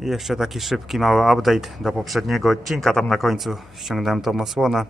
Jeszcze taki szybki mały update do poprzedniego odcinka. Tam na końcu ściągnąłem tą osłonę.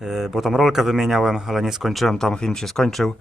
Yy, Bo tą rolkę wymieniałem, ale nie skończyłem. Tam film się skończył.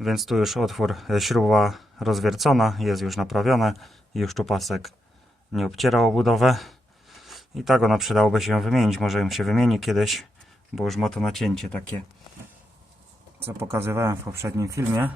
Więc tu już otwór, e, śruba rozwiercona, jest już naprawione. Już tu pasek nie obcierał o budowę. I tak ona przydałoby się ją wymienić. Może ją się wymieni kiedyś, bo już ma to nacięcie takie, co pokazywałem w poprzednim filmie.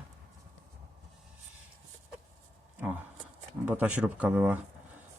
O, bo ta śrubka była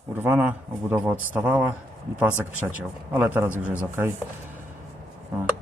urwana, obudowa odstawała i pasek przeciął. Ale teraz już jest ok.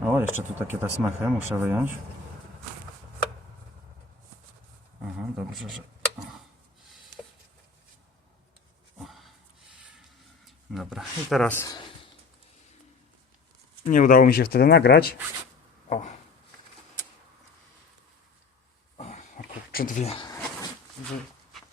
O, o jeszcze tu takie te smechy muszę wyjąć. Aha, dobrze, że. Dobra, i teraz nie udało mi się wtedy nagrać. O. O, kurczę, dwie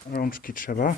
rączki trzeba.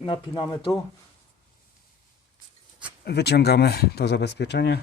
Napinamy tu. Wyciągamy to zabezpieczenie.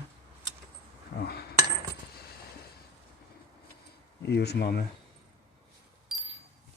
I już mamy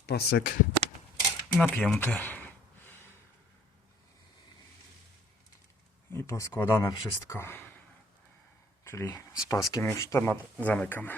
pasek napięty. I poskładane wszystko. Czyli z paskiem już temat zamykam.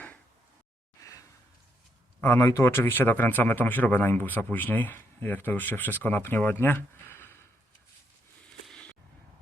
A no i tu oczywiście dokręcamy tą śrubę na imbusa później, jak to już się wszystko napnie ładnie.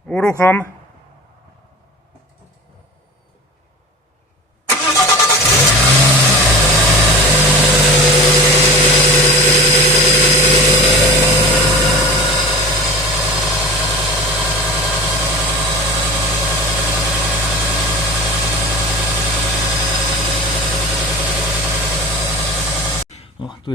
Uruchom.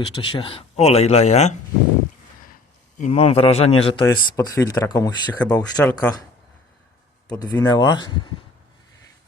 Jeszcze się olej leje. I mam wrażenie, że to jest spod filtra. Komuś się chyba uszczelka podwinęła.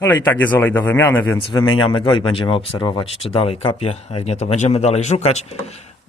Ale i tak jest olej do wymiany, więc wymieniamy go i będziemy obserwować, czy dalej kapie. A jak nie, to będziemy dalej szukać.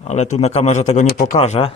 Ale tu na kamerze tego nie pokażę.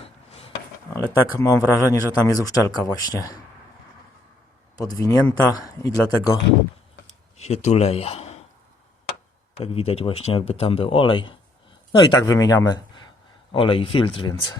Ale tak mam wrażenie, że tam jest uszczelka właśnie podwinięta i dlatego się tu leje. Tak widać właśnie jakby tam był olej. No i tak wymieniamy olej i filtr, więc,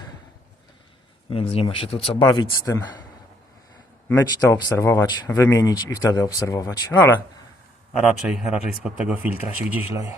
więc nie ma się tu co bawić z tym. Myć to, obserwować, wymienić i wtedy obserwować. Ale raczej, raczej spod tego filtra się gdzieś leje.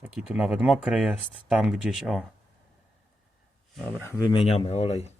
Taki tu nawet mokry jest, tam gdzieś o. Dobra, wymieniamy olej.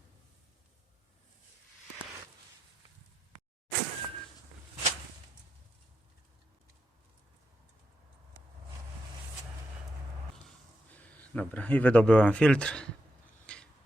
Dobra, i wydobyłem filtr.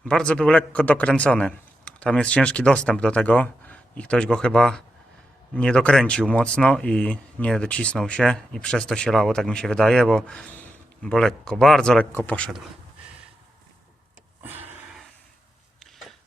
Bardzo był lekko dokręcony. Tam jest ciężki dostęp do tego i ktoś go chyba nie dokręcił mocno i nie docisnął się i przez to się lało, tak mi się wydaje, bo, bo lekko, bardzo lekko poszedł.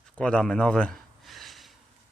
Wkładamy nowy,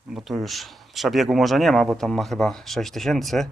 bo tu już przebiegu może nie ma, bo tam ma chyba 6000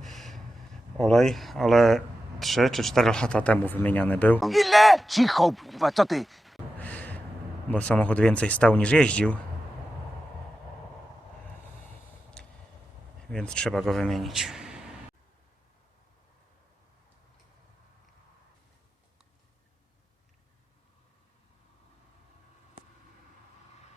olej, ale 3 czy 4 lata temu wymieniany był. Ile? Cicho, kurwa, co ty? bo samochód więcej stał niż jeździł. Więc trzeba go wymienić.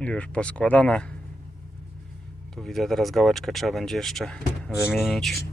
Już poskładane. Widzę teraz gałeczkę trzeba będzie jeszcze wymienić.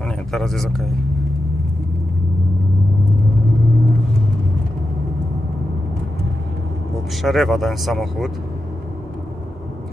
A nie, teraz jest ok. Bo przerywa ten samochód.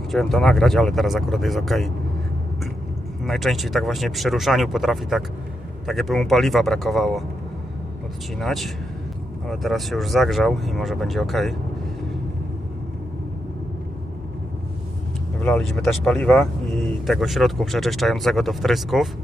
Chciałem to nagrać, ale teraz akurat jest ok. Najczęściej tak właśnie przy ruszaniu potrafi tak Tak jakby mu paliwa brakowało odcinać. Ale teraz się już zagrzał i może będzie ok. Wlaliśmy też paliwa i tego środku przeczyszczającego do wtrysków,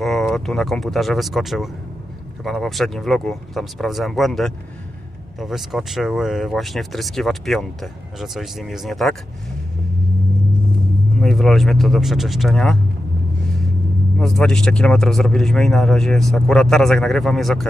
bo tu na komputerze wyskoczył, chyba na poprzednim vlogu, tam sprawdzałem błędy, to wyskoczył y, właśnie wtryskiwacz piąty, że coś z nim jest nie tak. No i wlaliśmy to do przeczyszczenia. No z 20 km zrobiliśmy i na razie jest, akurat teraz jak nagrywam jest ok.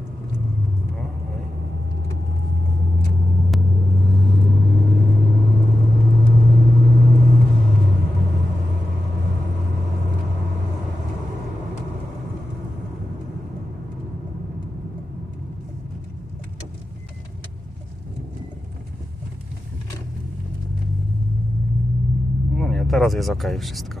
No nie, teraz jest ok wszystko.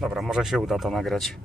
Dobra, może się uda to nagrać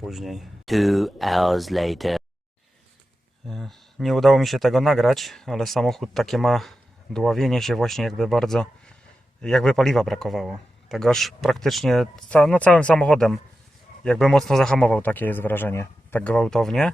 później. Two hours later. Nie udało mi się tego nagrać, ale samochód takie ma dławienie się właśnie jakby bardzo, jakby paliwa brakowało. Tego aż praktycznie ca, no całym samochodem jakby mocno zahamował, takie jest wrażenie. Tak gwałtownie.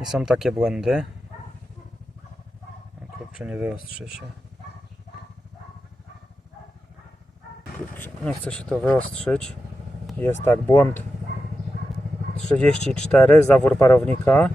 I są takie błędy. Kurczę, nie wyostrzy się. Kurczę, nie chce się to wyostrzyć. Jest tak, błąd 34, zawór parownika.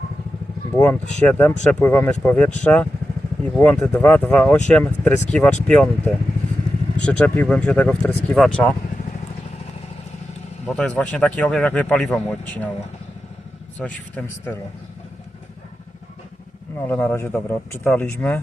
Błąd 7, przepływomierz powietrza. I błąd 2, 2, 8, wtryskiwacz 5. Przyczepiłbym się tego wtryskiwacza. Bo to jest właśnie taki objaw, jakby paliwo mu odcinało. Coś w tym stylu. No ale na razie dobra, odczytaliśmy.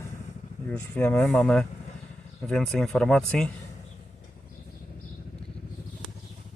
Już wiemy, mamy więcej informacji.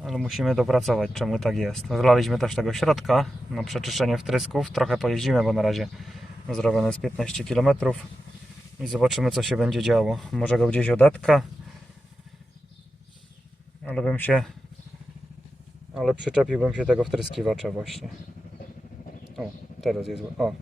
Ale musimy dopracować, czemu tak jest. Wlaliśmy też tego środka na przeczyszczenie wtrysków. Trochę pojeździmy, bo na razie zrobione jest 15 km. I zobaczymy, co się będzie działo. Może go gdzieś odatka. Ale bym się... Ale przyczepiłbym się tego wtryskiwacza właśnie. O, teraz jest... O.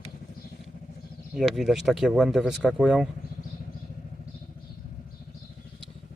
Jak widać, takie błędy wyskakują.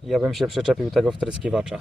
Ja bym się przyczepił tego wtryskiwacza.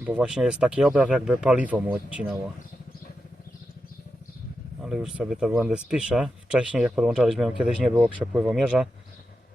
Bo właśnie jest taki objaw, jakby paliwo mu odcinało. Ale już sobie te błędy spiszę. Wcześniej, jak podłączaliśmy ją kiedyś, nie było przepływomierza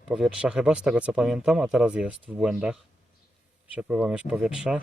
powietrza chyba, z tego co pamiętam, a teraz jest w błędach. Przepływomierz powietrza.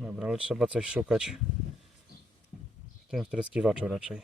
Dobra, ale trzeba coś szukać w tym wtryskiwaczu raczej.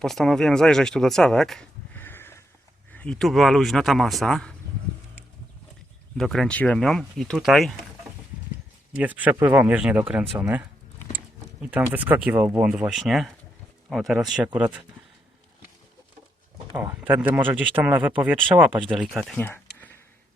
Postanowiłem zajrzeć tu do cewek. I tu była luźna ta masa dokręciłem ją i tutaj jest przepływomierz niedokręcony. I tam wyskakiwał błąd właśnie. O teraz się akurat o, tędy może gdzieś tam lewe powietrze łapać delikatnie.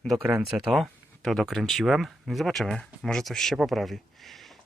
Dokręcę to. To dokręciłem. I zobaczymy, może coś się poprawi.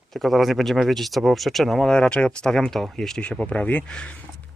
Tylko teraz nie będziemy wiedzieć co było przyczyną, ale raczej obstawiam to, jeśli się poprawi.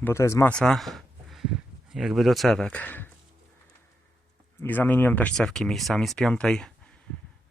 Bo to jest masa jakby do cewek i zamieniłem też cewki miejscami z piątej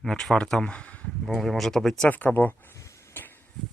na czwartą, bo mówię, może to być cewka, bo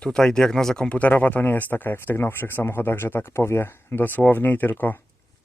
tutaj diagnoza komputerowa to nie jest taka jak w tych nowszych samochodach, że tak powie dosłowniej, tylko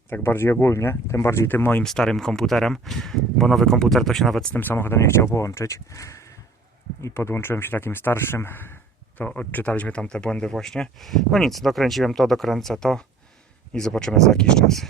tak bardziej ogólnie, tym bardziej tym moim starym komputerem, bo nowy komputer to się nawet z tym samochodem nie chciał połączyć i podłączyłem się takim starszym, to odczytaliśmy tam te błędy właśnie. No nic, dokręciłem to, dokręcę to i zobaczymy za jakiś czas.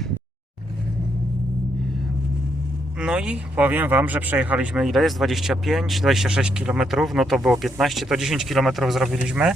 No i powiem Wam, że przejechaliśmy ile jest? 25, 26 km, no to było 15, to 10 km zrobiliśmy.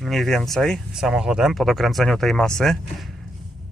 Mniej więcej samochodem po dokręceniu tej masy.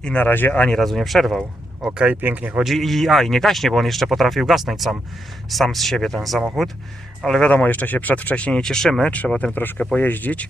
I na razie ani razu nie przerwał. Ok, pięknie chodzi. I a i nie gaśnie, bo on jeszcze potrafił gasnąć sam, sam z siebie ten samochód, ale wiadomo, jeszcze się przedwcześnie nie cieszymy, trzeba tym troszkę pojeździć,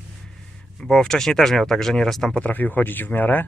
bo wcześniej też miał tak, że nieraz tam potrafił chodzić w miarę,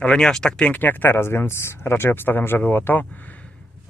ale nie aż tak pięknie jak teraz, więc raczej obstawiam, że było to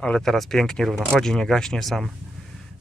ale teraz pięknie równo chodzi, nie gaśnie sam.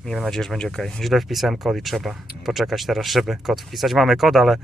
Miejmy nadzieję, że będzie ok. Źle wpisałem kod i trzeba poczekać teraz, żeby kod wpisać. Mamy kod, ale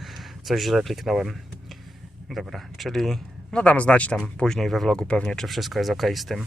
coś źle kliknąłem. Dobra, czyli no dam znać tam później we vlogu pewnie, czy wszystko jest ok z tym.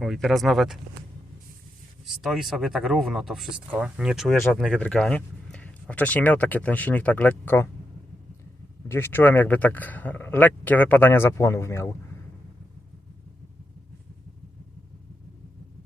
O i teraz nawet stoi sobie tak równo to wszystko, nie czuję żadnych drgań. A wcześniej miał takie ten silnik tak lekko, gdzieś czułem jakby tak lekkie wypadania zapłonów miał.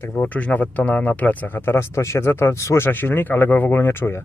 Tak było czuć nawet to na, na plecach. A teraz to siedzę, to słyszę silnik, ale go w ogóle nie czuję.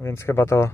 Więc chyba to,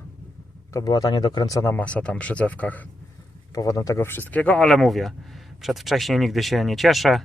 to była ta niedokręcona masa tam przy cewkach powodem tego wszystkiego, ale mówię, przedwcześnie nigdy się nie cieszę.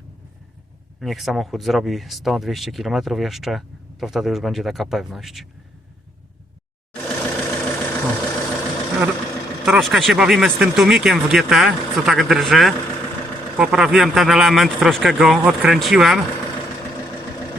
Niech samochód zrobi 100-200 km jeszcze, to wtedy już będzie taka pewność. Troszkę się bawimy z tym tłumikiem w GT, co tak drży. Poprawiłem ten element, troszkę go odkręciłem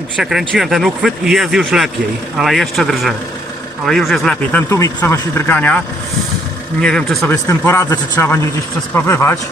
i przekręciłem ten uchwyt i jest już lepiej, ale jeszcze drży. Ale już jest lepiej. Ten tłumik przenosi drgania. Nie wiem, czy sobie z tym poradzę, czy trzeba będzie gdzieś przespawywać,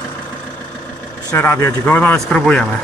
przerabiać go, no ale spróbujemy.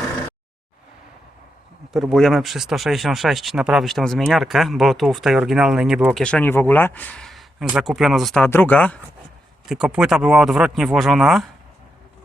Próbujemy przy 166 naprawić tą zmieniarkę, bo tu w tej oryginalnej nie było kieszeni w ogóle. Zakupiona została druga, tylko płyta była odwrotnie włożona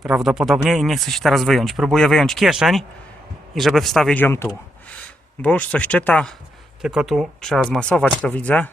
prawdopodobnie i nie chce się teraz wyjąć. Próbuję wyjąć kieszeń i żeby wstawić ją tu. Bo już coś czyta, tylko tu trzeba zmasować, to widzę.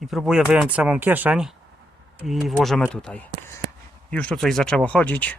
I próbuję wyjąć samą kieszeń i włożymy tutaj. Już tu coś zaczęło chodzić.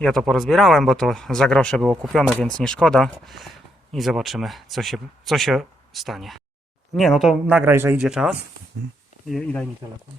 Ja to porozbierałem, bo to za grosze było kupione, więc nie szkoda. I zobaczymy, co się, co się stanie. Nie, no to nagraj, że idzie czas. I, i daj mi telefon.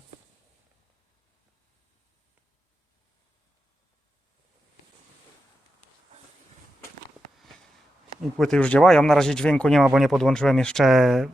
I płyty już działają. Na razie dźwięku nie ma, bo nie podłączyłem jeszcze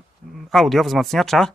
audio wzmacniacza.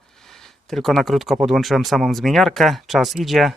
Tylko na krótko podłączyłem samą zmieniarkę. Czas idzie.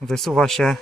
Wysuwa się.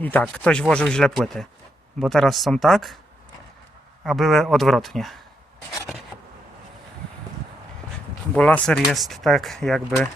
I tak, ktoś włożył źle płyty. Bo teraz są tak, a były odwrotnie. Bo laser jest tak jakby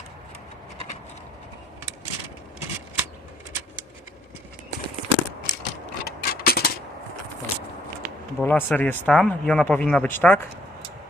bo laser jest tam i ona powinna być tak,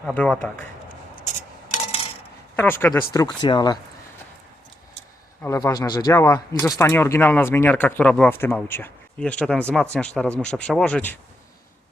a była tak. Troszkę destrukcji, ale ale ważne, że działa i zostanie oryginalna zmieniarka, która była w tym aucie. Jeszcze ten wzmacniacz teraz muszę przełożyć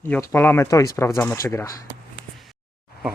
i odpalamy to i sprawdzamy, czy gra. O,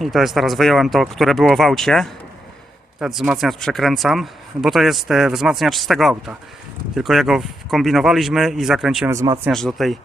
i to jest teraz, wyjąłem to, które było w aucie. Ten wzmacniacz przekręcam, bo to jest e, wzmacniacz z tego auta. Tylko ja go kombinowaliśmy i zakręciłem wzmacniacz do tej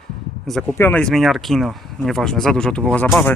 zakupionej zmieniarki. No, nieważne, za dużo tu było zabawy.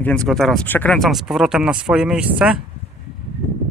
Więc go teraz przekręcam z powrotem na swoje miejsce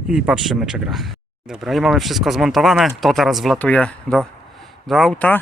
i patrzymy, czy gra. Dobra, i mamy wszystko zmontowane. To teraz wlatuje do, do auta.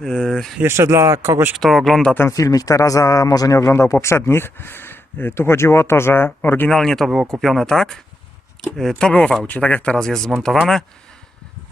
Yy, jeszcze dla kogoś, kto ogląda ten filmik teraz, a może nie oglądał poprzednich. Yy, tu chodziło o to, że oryginalnie to było kupione tak. Yy, to było w aucie, tak jak teraz jest zmontowane.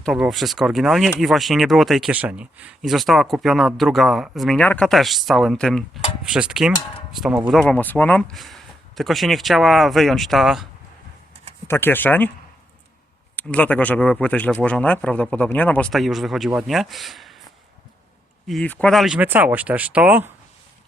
To było wszystko oryginalnie i właśnie nie było tej kieszeni. I została kupiona druga zmieniarka też z całym tym wszystkim, z tą obudową, osłoną. Tylko się nie chciała wyjąć ta, ta kieszeń. Dlatego, że były płyty źle włożone, prawdopodobnie, no bo z tej już wychodzi ładnie. I wkładaliśmy całość też to.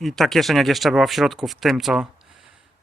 I ta kieszeń, jak jeszcze była w środku, w tym co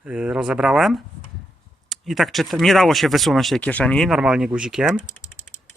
rozebrałem. I tak czyta- nie dało się wysunąć tej kieszeni normalnie guzikiem.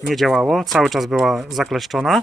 Nie działało, cały czas była zakleszczona.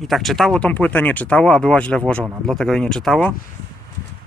I tak czytało tą płytę, nie czytało, a była źle włożona. Dlatego jej nie czytało.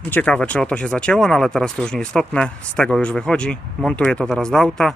I ciekawe, czy o to się zacięło, no ale teraz to już nieistotne. Z tego już wychodzi. Montuję to teraz do auta.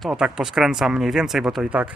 To tak poskręcam mniej więcej, bo to i tak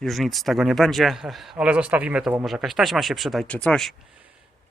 już nic z tego nie będzie. Ale zostawimy to, bo może jakaś taśma się przydać, czy coś.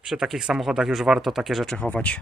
Przy takich samochodach już warto takie rzeczy chować.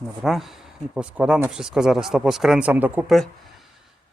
Dobra. I poskładane wszystko, zaraz to poskręcam do kupy.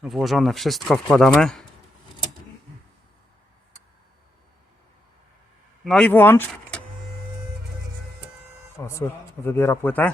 Włożone wszystko wkładamy. No i włącz. O, wybiera płytę.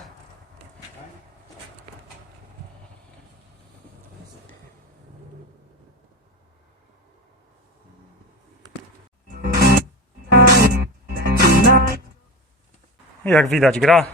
Jak widać gra.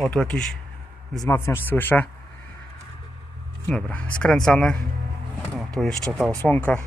O, tu jakiś wzmacniacz słyszę. Dobra, skręcane. O, tu jeszcze ta osłonka.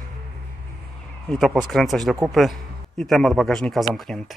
I to poskręcać do kupy. I temat bagażnika zamknięty.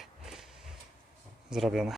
Zrobione.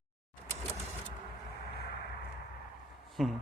Hmm.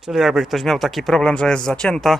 Czyli jakby ktoś miał taki problem, że jest zacięta,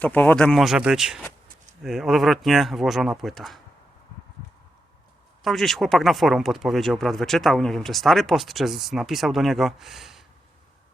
to powodem może być y, odwrotnie włożona płyta. To gdzieś chłopak na forum podpowiedział, brat wyczytał. Nie wiem, czy stary post, czy napisał do niego.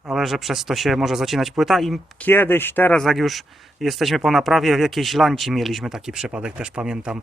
ale że przez to się może zacinać płyta i kiedyś, teraz jak już jesteśmy po naprawie, w jakiejś lanci mieliśmy taki przypadek, też pamiętam,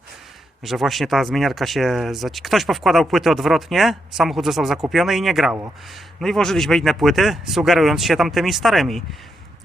że właśnie ta zmieniarka się, zaci- ktoś powkładał płyty odwrotnie, samochód został zakupiony i nie grało. No i włożyliśmy inne płyty, sugerując się tam tymi starymi.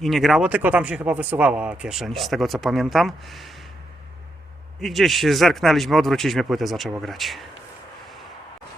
I nie grało, tylko tam się chyba wysuwała kieszeń, z tego co pamiętam. I gdzieś zerknęliśmy, odwróciliśmy płytę, zaczęło grać.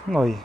No i,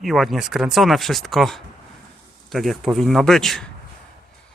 i ładnie skręcone wszystko, tak jak powinno być.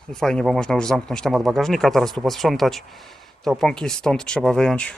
I fajnie, bo można już zamknąć temat bagażnika, teraz tu posprzątać. Te oponki stąd trzeba wyjąć,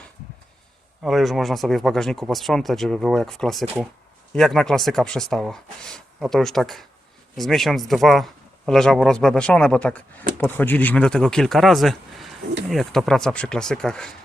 ale już można sobie w bagażniku posprzątać, żeby było jak w klasyku. Jak na klasyka przystało. A to już tak z miesiąc, dwa leżało rozbebeszone, bo tak podchodziliśmy do tego kilka razy. Jak to praca przy klasykach.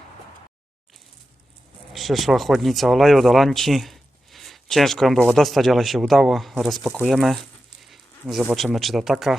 Przyszła chłodnica oleju do lanci. Ciężko ją było dostać, ale się udało. Rozpakujemy. Zobaczymy, czy to taka.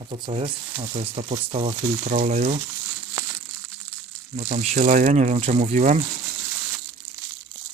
A to co jest? A to jest ta podstawa filtra oleju. Bo tam się leje, nie wiem czy mówiłem.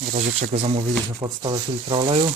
W razie czego zamówiliśmy podstawę filtra oleju.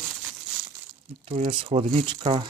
I tu jest chłodniczka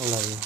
oleju.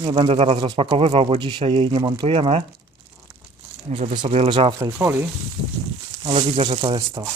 Nie będę teraz rozpakowywał, bo dzisiaj jej nie montujemy, żeby sobie leżała w tej folii, ale widzę, że to jest to.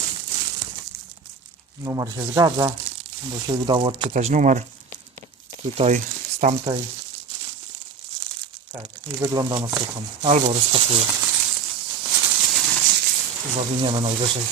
Numer się zgadza, bo się udało odczytać numer tutaj z tamtej. Tak, i wygląda na suchą. Albo rozpakuję. Zawiniemy najwyżej,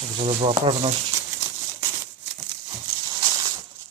tak żeby była pewność,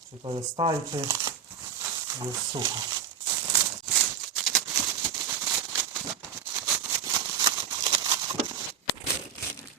czy to jest ta i czy jest sucha.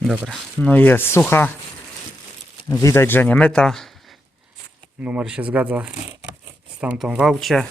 Dobra, no i jest sucha. Widać, że nie myta. Numer się zgadza z tamtą w aucie.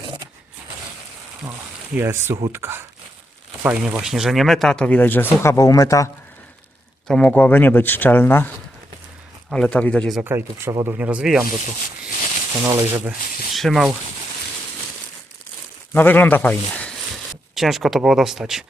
O, jest suchutka. Fajnie właśnie, że nie myta, to widać, że sucha, bo umyta to mogłaby nie być szczelna. Ale ta widać jest ok, tu przewodów nie rozwijam, bo tu ten olej, żeby się trzymał. No wygląda fajnie. Ciężko to było dostać.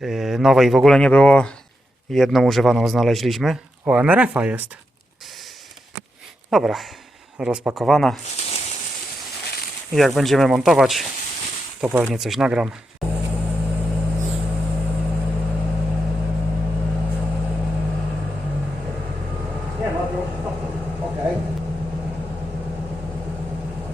Yy, nowej w ogóle nie było. Jedną używaną znaleźliśmy. O, NRF-a jest. Dobra, rozpakowana. Jak będziemy montować, to pewnie coś nagram.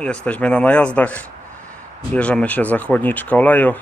Jesteśmy na najazdach. Bierzemy się za chłodniczkę oleju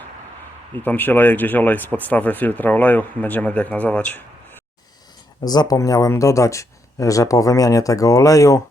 i tam się leje gdzieś olej z podstawy filtra oleju. Będziemy diagnozować. Zapomniałem dodać, że po wymianie tego oleju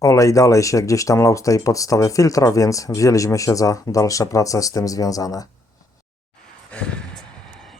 olej dalej się gdzieś tam lał z tej podstawy filtra, więc wzięliśmy się za dalsze prace z tym związane.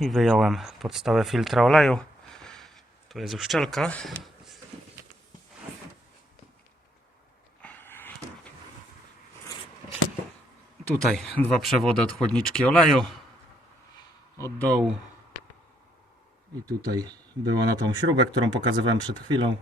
I wyjąłem podstawę filtra oleju. Tu jest uszczelka. Tutaj dwa przewody od chłodniczki oleju od dołu i tutaj była na tą śrubę, którą pokazywałem przed chwilą.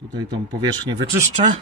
Tutaj tą powierzchnię wyczyszczę.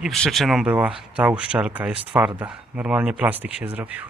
I przyczyną była ta uszczelka, jest twarda. Normalnie plastik się zrobił.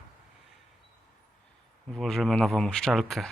Włożymy nową uszczelkę.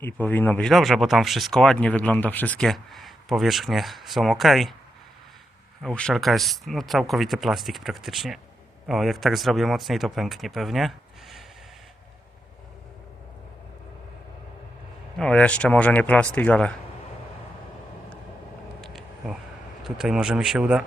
I powinno być dobrze, bo tam wszystko ładnie wygląda, wszystkie powierzchnie są ok. A uszczelka jest no, całkowity plastik praktycznie. O, jak tak zrobię mocniej, to pęknie pewnie. O, jeszcze może nie plastik, ale... O, tutaj może mi się uda.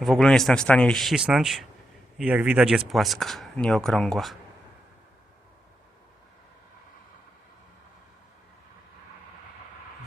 W ogóle nie jestem w stanie jej ścisnąć. I jak widać jest płaska, nie okrągła.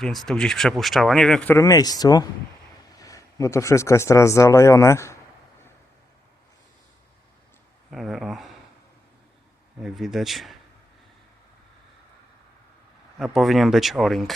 Więc tu gdzieś przepuszczała. Nie wiem w którym miejscu bo to wszystko jest teraz zalejone. Ale o, jak widać, a powinien być o-ring.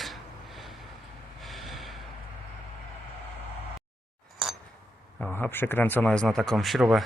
a przykręcona jest na taką śrubę.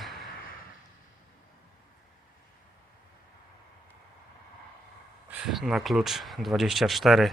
Na klucz 24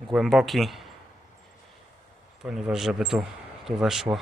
głęboki ponieważ żeby tu, tu weszło.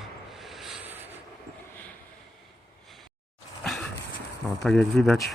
No, tak jak widać,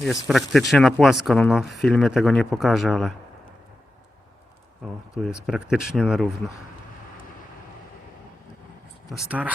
jest praktycznie na płasko. No, no, w filmie tego nie pokażę, ale o, tu jest praktycznie na równo. Ta stara.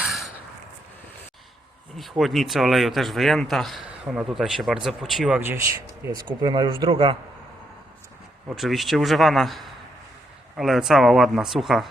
I chłodnica oleju też wyjęta. Ona tutaj się bardzo pociła gdzieś. Jest kupiona już druga. Oczywiście używana, ale cała ładna, sucha.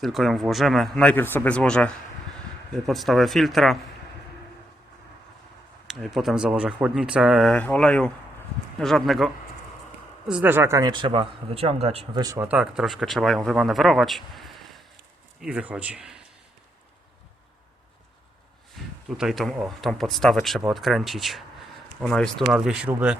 Tylko ją włożymy. Najpierw sobie złożę y, podstawę filtra. Y, Potem założę chłodnicę oleju. Żadnego zderzaka nie trzeba wyciągać. Wyszła tak, troszkę trzeba ją wymanewrować i wychodzi. Tutaj tą, o, tą podstawę trzeba odkręcić. Ona jest tu na dwie śruby.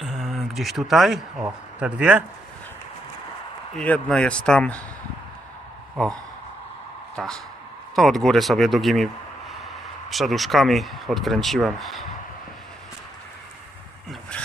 Yy, gdzieś tutaj. O, te dwie. I jedna jest tam. O, ta. To od góry sobie długimi przeduszkami odkręciłem. Dobra.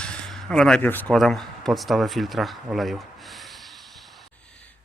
Ale najpierw składam podstawę filtra oleju.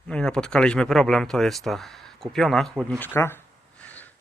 No i napotkaliśmy problem. To jest ta kupiona chłodniczka.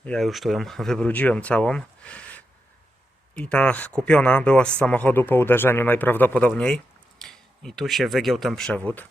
Ja już tu ją wybrudziłem całą. I ta kupiona była z samochodu po uderzeniu najprawdopodobniej. I tu się wygiął ten przewód.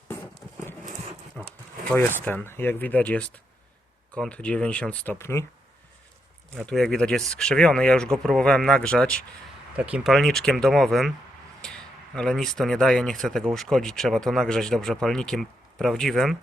To jest ten. Jak widać jest kąt 90 stopni. A tu jak widać jest skrzywiony. Ja już go próbowałem nagrzać takim palniczkiem domowym. Ale nic to nie daje, nie chcę tego uszkodzić. Trzeba to nagrzać dobrze palnikiem prawdziwym.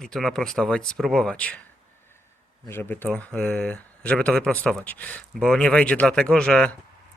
I to naprostować, spróbować żeby to, y, żeby to wyprostować. Bo nie wejdzie dlatego, że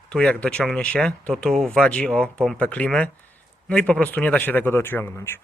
tu jak dociągnie się, to tu wadzi o pompę klimy. No i po prostu nie da się tego dociągnąć.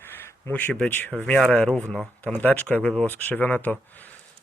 Musi być w miarę równo. Tam deczko jakby było skrzywione, to,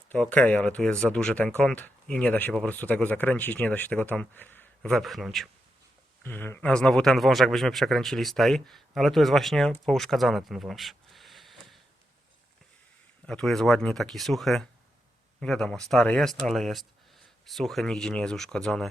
to ok, ale tu jest za duży ten kąt i nie da się po prostu tego zakręcić, nie da się tego tam wepchnąć. Mhm. A znowu ten wąż jakbyśmy przekręcili z tej, ale tu jest właśnie pouszkadzany ten wąż. A tu jest ładnie taki suchy, Wiadomo, stary jest, ale jest suchy, nigdzie nie jest uszkodzony.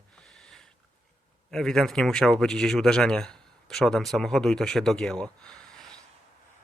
Ewidentnie musiało być gdzieś uderzenie przodem samochodu i to się dogięło.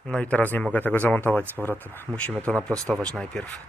No i teraz nie mogę tego zamontować z powrotem. Musimy to naprostować najpierw.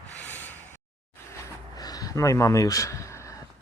No i mamy już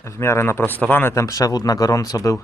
w miarę naprostowany. Ten przewód na gorąco był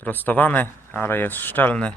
prostowany, ale jest szczelny.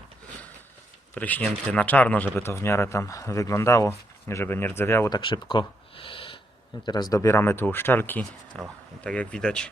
Pryśnięty na czarno, żeby to w miarę tam wyglądało. Żeby nie rdzewiało tak szybko. I teraz dobieramy tu uszczelki. O, i tak jak widać,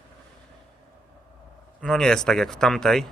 no nie jest tak jak w tamtej,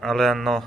ale no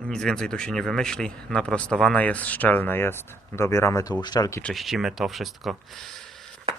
nic więcej tu się nie wymyśli. Naprostowane jest, szczelne jest. Dobieramy tu uszczelki, czyścimy to wszystko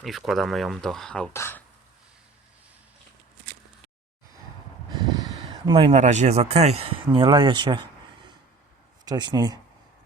i wkładamy ją do auta. No i na razie jest ok, nie leje się. Wcześniej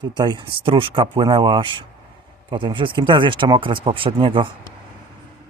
tutaj stróżka płynęła aż po tym wszystkim. To jest jeszcze mokre poprzedniego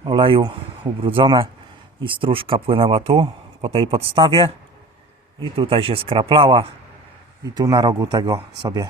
oleju ubrudzone i stróżka płynęła tu po tej podstawie i tutaj się skraplała i tu na rogu tego sobie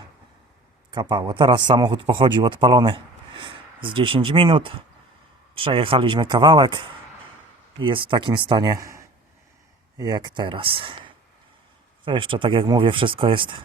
kapało. Teraz samochód pochodził odpalony z 10 minut. Przejechaliśmy kawałek i jest w takim stanie jak teraz. To jeszcze tak jak mówię, wszystko jest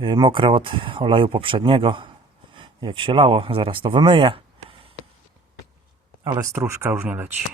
y, mokre od oleju poprzedniego jak się lało. Zaraz to wymyję. Ale stróżka już nie leci.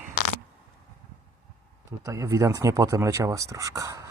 Tutaj ewidentnie potem leciała stróżka.